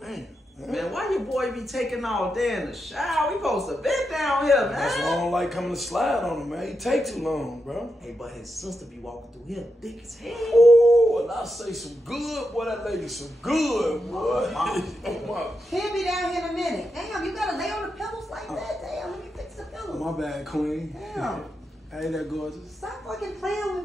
Man, Man, why your boy be taking all day in the shower? We supposed to bed down here, man. that's why I don't like coming to slide on him, man. He take too long, bro. Hey, but his sister be walking through here thick as hell. Oh, and I say some good, boy. That lady some good, boy. Oh, oh, my, He'll be down here in a minute. Damn, you gotta lay on the pillows like that. Damn, let me fix the pillows. my bad, queen. Damn. Ain't that gorgeous? Stop fucking playing with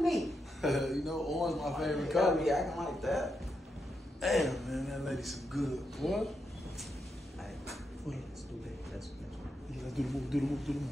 me. you know, orange my favorite You gotta color. be acting like that. Damn, man, that lady some good, boy. Hey, let's do that. Let's, let's. Yeah, let's do the move, do the move, do the move.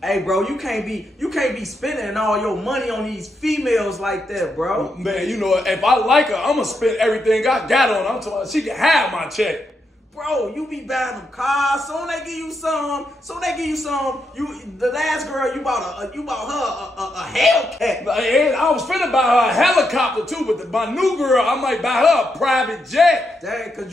Hey, bro, you can't be you can't be spending all your money on these females like that, bro. Man, you know, if I like her, I'm gonna spend everything I got on. her. I'm talking. She can have my check. Bro, you be buying them cars. Soon they give you some. Soon they give you some. You the last girl you bought a, a you bought her a, a, a Hellcat. And I was finna buy her a helicopter too, but the, my new girl, I might buy her a private jet. Dang, cause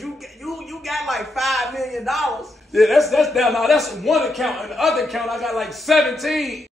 you you you got like five million dollars. Yeah, that's that's down now. That's one account. In the other account, I got like 17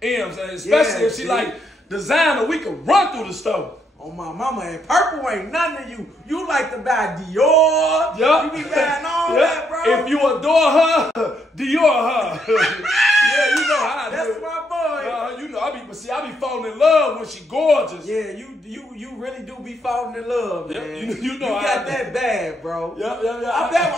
M's, and especially Yeah, if she see? like designer, we could run through the store. Oh my mama, and purple ain't nothing to you. You like to buy Dior. Yeah. You be buying all Yeah. that, bro. If you adore her, Dior her. yeah, you know how I do. That's it. my boy. Uh, you know, I be, but see, I be falling in love when she gorgeous. Yeah, you you you really do be falling in love, Yep, man. you- you know you I got do. that bad, bro. Yeah, yeah, yeah. I bet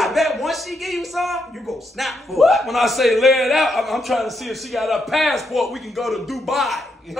I bet once she give you some, you go snap for What? When I say lay it out, I'm, I'm trying to see if she got a passport. We can go to Dubai. it.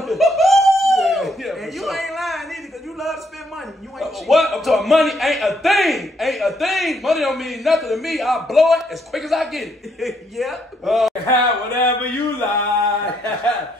Yeah, yeah, and for you sure. ain't lying either, cause you love to spend money. You ain't Uh, cheap. What? I'm talking money ain't a thing. Ain't a thing. Money don't mean nothing to me. I blow it as quick as I get it. yeah. Uh, have whatever you like.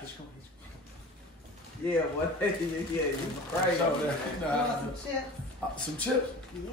Yeah, what? yeah, yeah, you crazy. So, uh, you know You how I want some chips? Uh, some chips Yeah.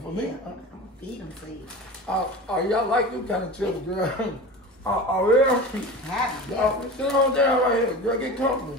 for me. I'm gonna feed them for you. Oh, oh, y'all like them kind of chips, girl. Oh, oh yeah. Have them. Y'all sit on down right here. Girl, get comfortable.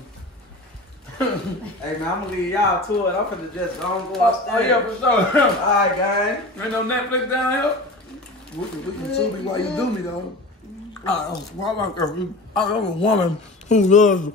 Hey man, I'm gonna leave y'all to it. I'm finna just go and go Oh, upstairs. oh yeah, for sure. Alright, gang. Ain't no Netflix down here. We can, we can tube me while you do me though. I, I'm, I'm a woman who loves